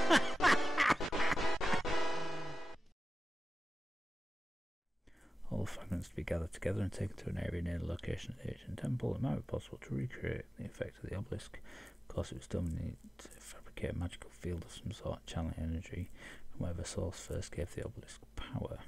All fragments to be gathered together and taken to an area near the location of the ancient temple. It might be possible to recreate the effect of the obelisk. Of course, it would still need to fabricate a magical field of some sort, channeling energy from whatever source first gave the obelisk power.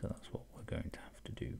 So that's what we're going to have to do.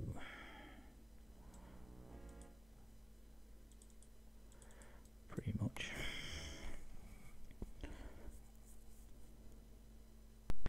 Pretty much.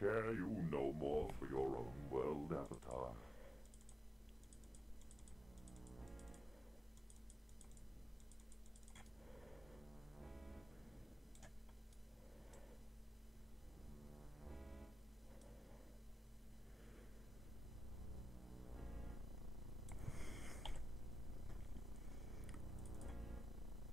Care you no more for your own world, Avatar?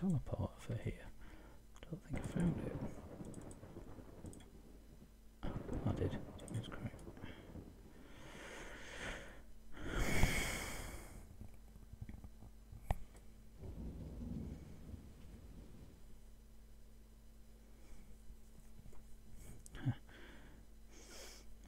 Teleport for here. Don't think I found it. I did. That's great.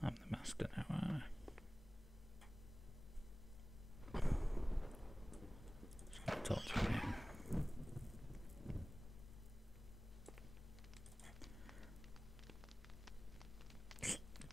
I'm the master now, aren't I? Just gonna talk to him.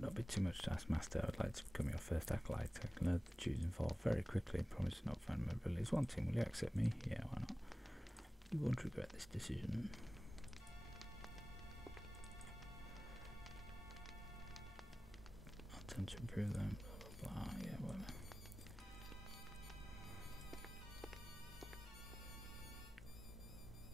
Not too much to ask, Master. I would like to become your first acolyte. I can learn the choosing for very quickly and promise to not find my abilities wanting. Will you accept me? Yeah, why not? You won't regret this decision. I'll tend to improve them.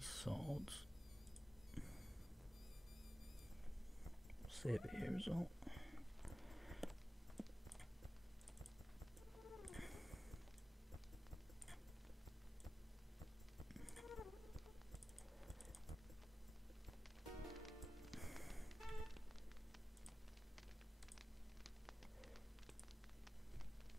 Swords. Save as well.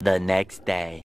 The next day.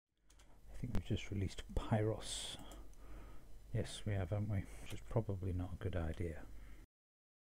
I think we've just released Pyros. Yes, we have, haven't we? Which is probably not a good idea.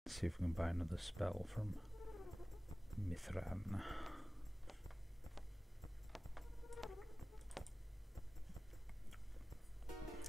Let's see if we can buy another spell from Mythran.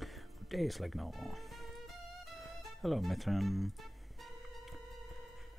Good day, Slegnor. Hello, Mythran.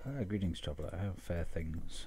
Uh, greetings, traveller. I have fair things.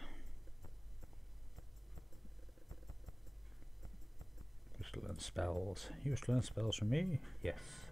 To learn spells. You to learn spells from me? Yes.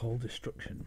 Call destruction.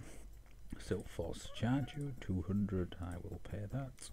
Silk force charge you. 200. I will pay that.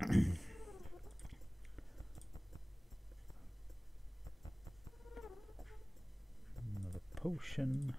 Another potion.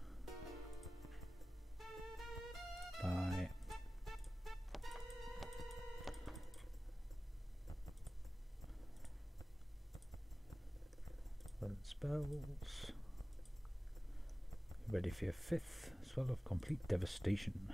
Your fifth Swell of complete devastation.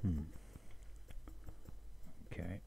Hmm. Okay,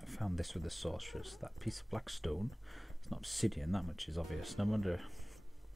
I found this with the sorceress. That piece of black stone. It's not obsidian, that much is obvious. No wonder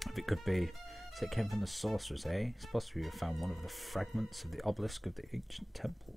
if it could be. So it came from the sorceress, eh? It's possible you found one of the fragments of the obelisk of the ancient temple.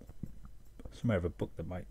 Somewhere of a book that might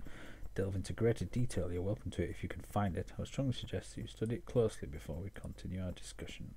delve into greater detail. You're welcome to it if you can find it. I would strongly suggest that you study it closely before we continue our discussion.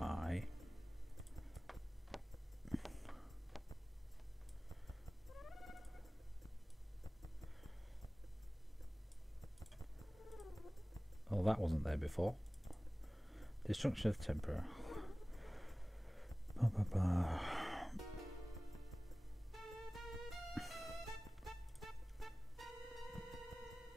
Bye. Oh, that wasn't there before. Destruction of temper. Ba, ba, ba.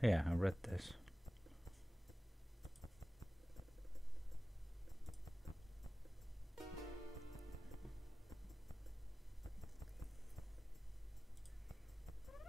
Yeah, I read this.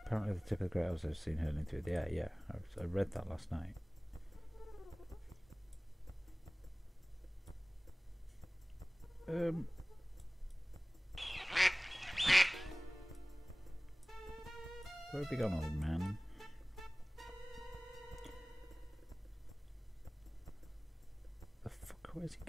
Apparently the tip of the great elves I've seen hurling through the air. Yeah, I, I read that last night. Um, where have you gone, old man?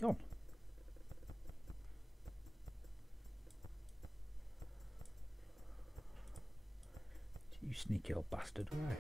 Fuck, where's? You sneaky old bastard, right?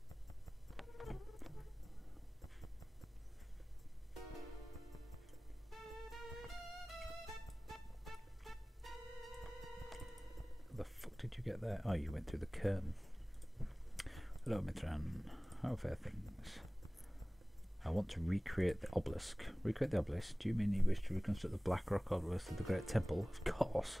Obelisk. Recreate the obelisk? Do you mean you wish to reconstruct the black rock obelisk of the Great Temple? Of course.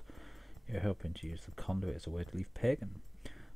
You're hoping to use the conduit as a way to leave pagan.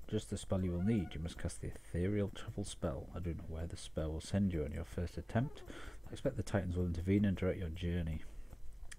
Just the spell you will need. You must cast the ethereal travel spell. I do not know where the spell will send you on your first attempt. I expect the Titans will intervene and direct your journey.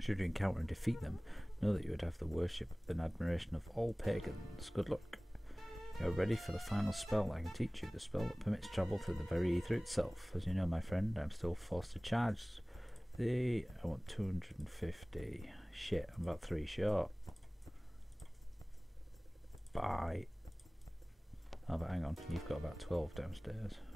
Should you encounter and defeat them, know that you would have the worship and admiration of all pagans. Good luck. You're ready for the final spell. I can teach you the spell that permits travel through the very ether itself. As you know, my friend, I'm still forced to charge the. I want 250. Shit, I'm about three short. Bye. Oh, but hang on, you've got about 12 downstairs.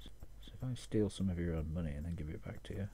So if I steal some of your own money and then give it back to you,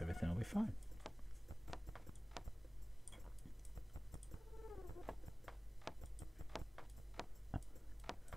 everything will be fine.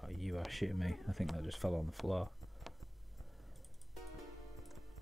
Oh, you are shitting me. I think that just fell on the floor.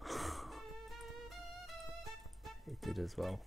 it did as well.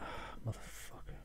Motherfucker.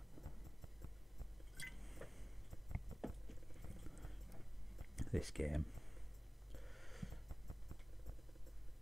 This game.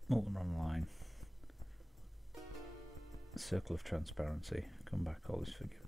Molten Online. Circle of Transparency. Come back, all is forgiven.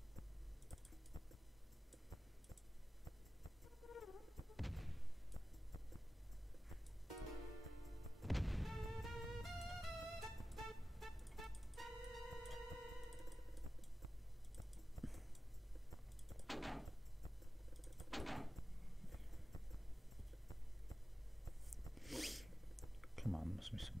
must be some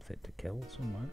something to kill somewhere.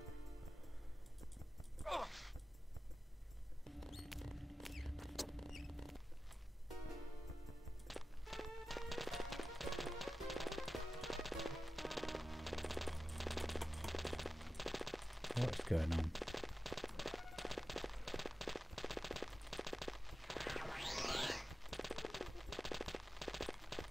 What's going on?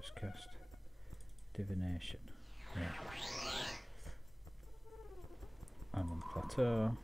Just cast. Divination. Yeah. I'm on plateau.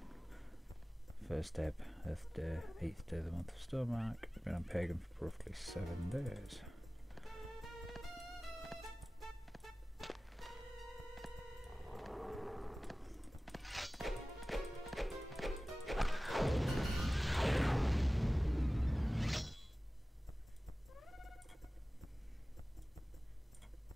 First ebb, Earth Day, eighth day of the month of Stonemark. Been on pagan for roughly seven days.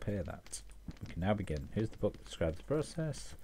Pay that. We can now begin. Here's the book that describes the process.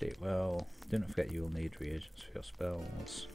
It well. Do not forget you will need reagents for your spells.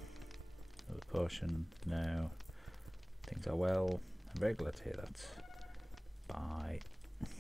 Another potion. No. Things are well. Regular here. That's buy.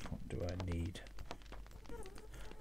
What do I need?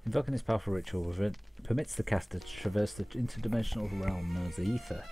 Invoking this powerful ritual permits the caster to traverse the interdimensional realm known as the Ether.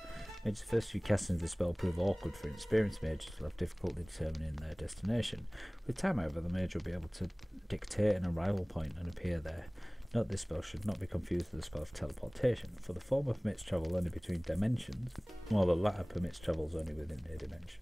Mage's first few castings of the spell prove awkward for inexperienced mages who have difficulty determining their destination. With time, however, the mage will be able to dictate an arrival point and appear there. Note this spell should not be confused with the spell of teleportation, for the former permits travel only between dimensions, while the latter permits travels only within a dimension.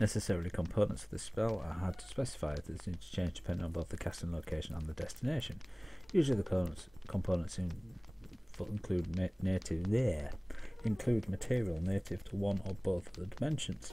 Necessarily components of this spell are hard to specify as it's interchanged depending on both the casting location and the destination. Usually the components, components in, include native there include material native to one or both of the dimensions.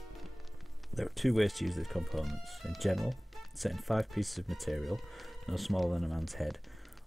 There are two ways to use these components. In general, setting five pieces of material, no smaller than a man's head,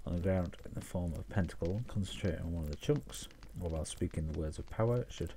on the ground in the form of a pentacle, concentrating on one of the chunks, or while speaking the words of power, should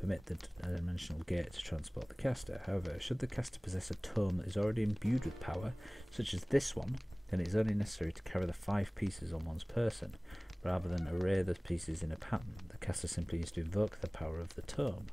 permit the uh, dimensional gate to transport the caster. However, should the caster possess a tome that is already imbued with power, such as this one, then it is only necessary to carry the five pieces on one's person, rather than array the pieces in a pattern. Caster simply needs to invoke the power of the tome.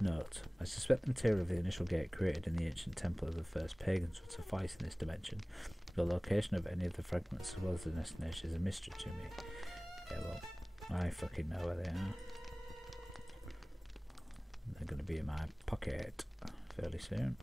Note, I suspect the material of the initial gate created in the ancient temple of the first pagans would suffice in this dimension. The location of any of the fragments as well as the destination is a mystery to me. Yeah, well, I fucking know where they are. They're going to be in my pocket fairly soon.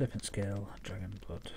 Serpent scale, dragon blood.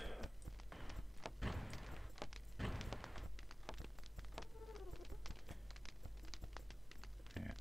Yeah.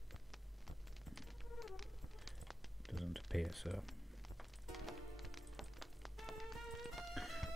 Doesn't appear so.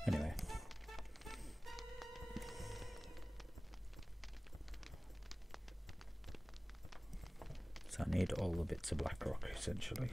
Anyway. So I need all the bits of black rock essentially.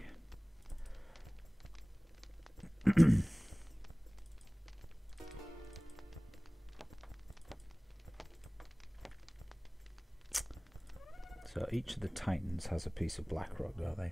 So each of the titans has a piece of black rock, don't they?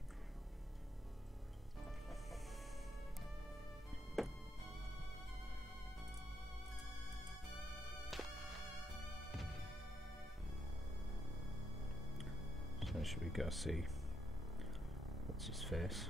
So should we go see what's his face?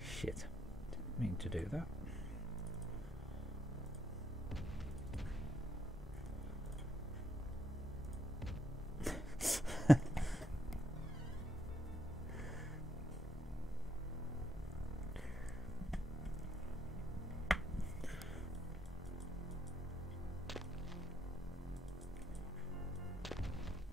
Shit. Didn't mean to do that.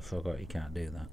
I forgot you can't do that.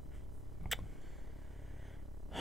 I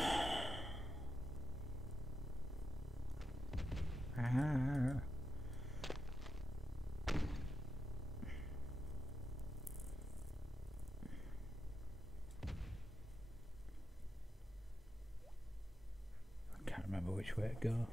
can't remember which way to go.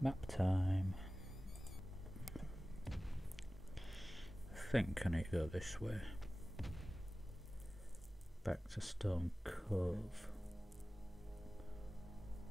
Map time. I think I need to go this way. Back to Stone Cove.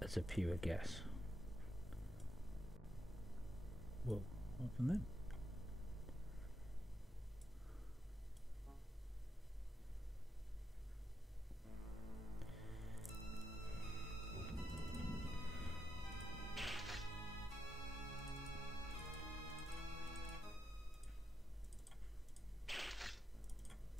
As a pure guess. Whoa, what happened then?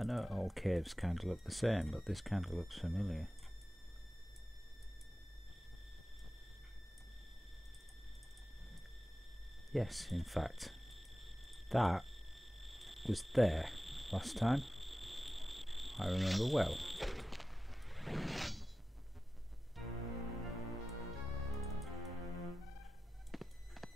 I know all caves kind of look the same, but this kind of looks familiar. Yes, in fact, that was there last time. I remember well.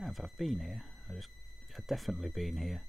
Have I been here? I just, I've definitely been here.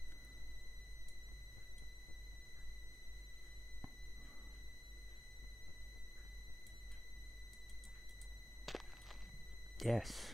Yes.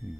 Hmm.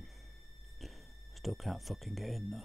Still can't fucking get in though.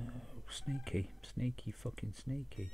Oh, sneaky, sneaky, fucking sneaky.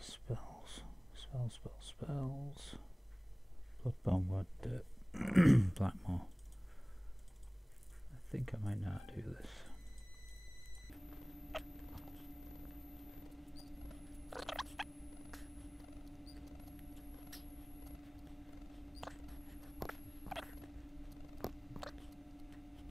Spells, spells, spells, spells. Bloodborne Wood, uh, Blackmoor. I think I might not do this.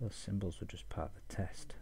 Those symbols were just part of the test.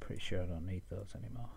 Pretty sure I don't need those anymore.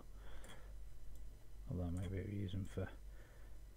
Although maybe we use them for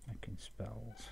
making spells.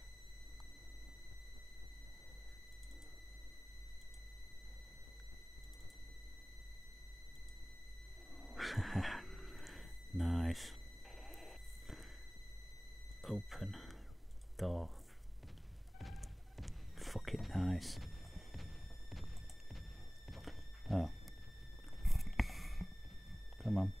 Come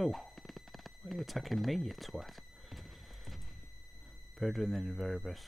Oh, why are you attacking me, you twat? Buried within the very breast,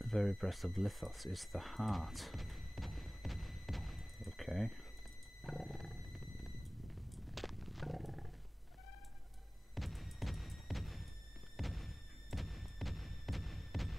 the very breast of Lithos is the heart. Okay.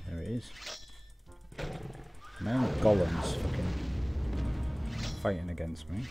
There it is. My own golem's fucking fighting against me.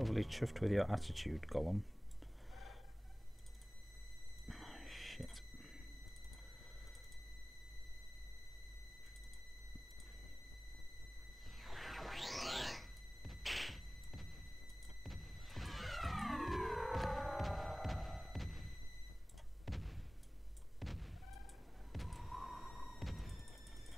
Overly chuffed with your attitude, Gollum.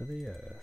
Of the earth.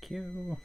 Thank you.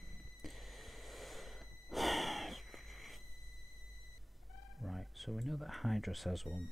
Right, so we know that Hydros has one.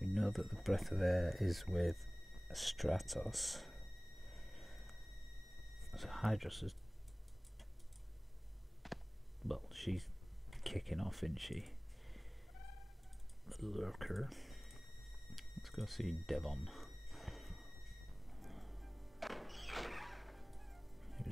We know that the breath of air is with Stratos. So Hydros is. Well, she's kicking off, isn't she? The lurker. Let's go see Devon.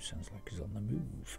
Sounds like he's on the move.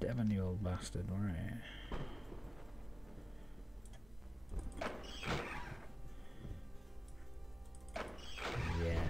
Devon, you old bastard, right? Yeah.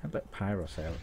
Can't let Pyros out.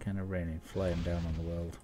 Kind of raining flame down on the world.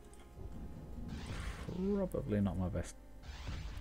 Probably not my best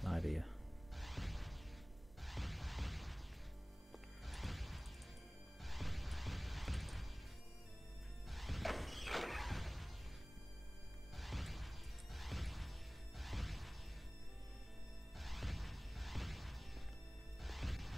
idea.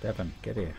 Devon, get here.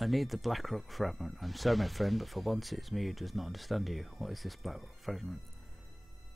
I need the Black Rock fragment. I'm sorry, my friend, but for once it is me who does not understand you. What is this Black Rock fragment?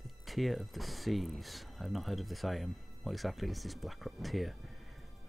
The Tear of the Seas. I have not heard of this item. What exactly is this Black Rock Tear?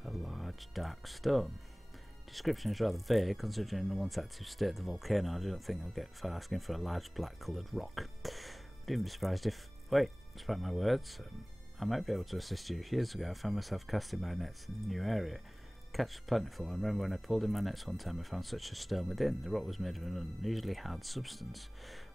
A large dark stone. Description is rather vague, considering the once active state of the volcano. I don't think I'll get far asking for a large black coloured rock. Would even be surprised if. Wait, despite my words, um, I might be able to assist you. Years ago, I found myself casting my nets in a new area. Catch was plentiful. I remember when I pulled in my nets one time, I found such a stone within. The rock was made of an unusually hard substance.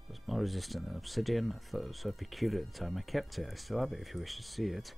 It was more resistant than obsidian. I thought it was so peculiar at the time I kept it. I still have it if you wish to see it.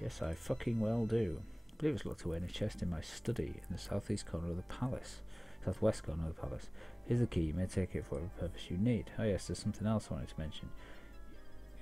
Yes, I fucking well do. I believe it's locked away in a chest in my study in the southeast corner of the palace. Southwest corner of the palace. Here's the key. You may take it for whatever purpose you need. Oh yes, there's something else I wanted to mention.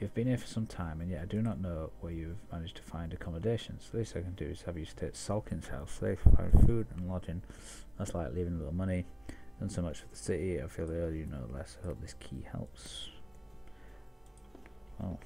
You've been here for some time, and yet I do not know where you've managed to find accommodations. The least I can do is have you stay at Salkin's house. They provide food and lodging. That's like leaving a little money. Done so much for the city. I feel the earlier you know, the less. I hope this key helps. Well,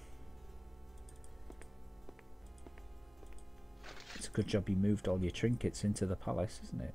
it's a good job you moved all your trinkets into the palace, isn't it?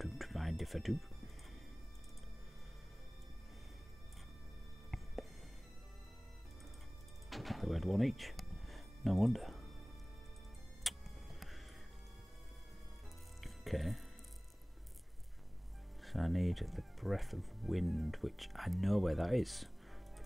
Don't mind if I do. They had one each. No wonder. Okay. So I need the breath of wind, which I know where that is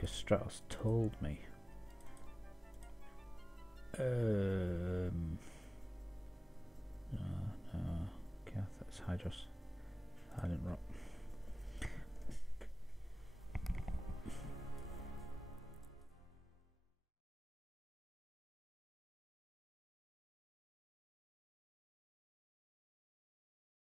because Stratos told me. Um. No, no. Okay, that's Hydros. Silent Rock.